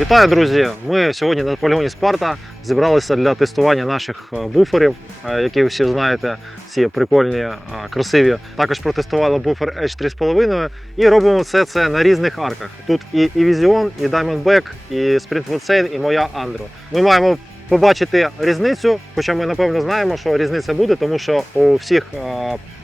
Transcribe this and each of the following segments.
Вітаю, друзі! Ми сьогодні на полігоні Спарта зібралися для тестування наших е, буферів, е, які ви всі знаєте, ці прикольні, е, красиві. Також протестували буфер H3,5 і робимо все це на різних арках. Тут і, і Vision, і Diamondback, і Sprint Vincent, і моя Andro. Ми маємо побачити різницю, хоча ми напевно знаємо, що різниця буде, тому що у всіх е,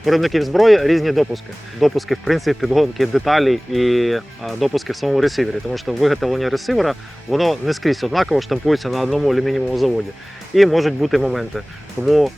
виробників зброї різні допуски. Допуски, в принципі, підгонки деталей і е, допуски в самому ресивері, тому що виготовлення ресивера воно не скрізь однаково штампується на одному алюмінієвому заводі. І можуть бути моменти. Тому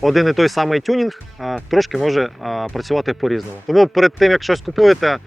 один і той самий тюнінг трошки може працювати по-різному. Тому перед тим, як щось купуєте,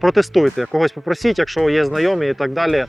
протестуйте, когось попросіть, якщо є знайомі і так далі,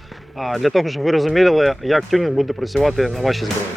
для того, щоб ви розуміли, як тюнінг буде працювати на вашій зброї.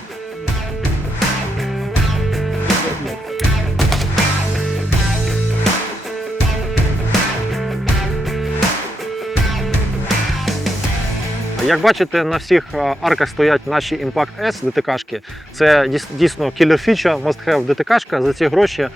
Як бачите, на всіх арках стоять наші Impact S ДТКшки. Це дійсно кілер фіча, must have ДТКшка. За ці гроші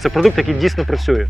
це продукт, який дійсно працює.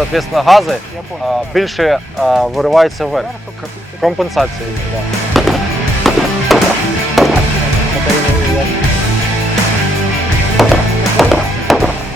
Соответственно, гази а, більше а, вириваються вверх. Компенсації. Да.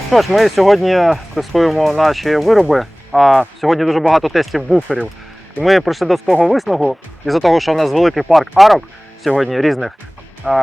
Що ж, ми сьогодні тестуємо наші вироби, а сьогодні дуже багато тестів буферів. І ми прийшли до того висновку, із-за того, що у нас великий парк арок сьогодні різних,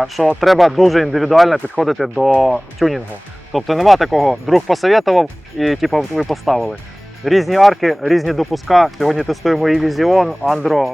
що треба дуже індивідуально підходити до тюнінгу. Тобто нема такого, друг посоветував і типу, ви поставили. Різні арки, різні допуска. Сьогодні тестуємо і Andro,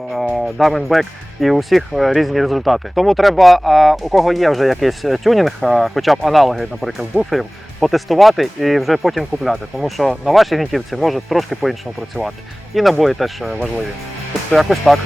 е, Diamondback, і у всіх е, різні результати. Тому треба, е, у кого є вже якийсь е, тюнінг, хоча б аналоги, наприклад, буферів, потестувати і вже потім купляти. Тому що на вашій гвинтівці може трошки по-іншому працювати. І набої теж важливі. Тобто якось так.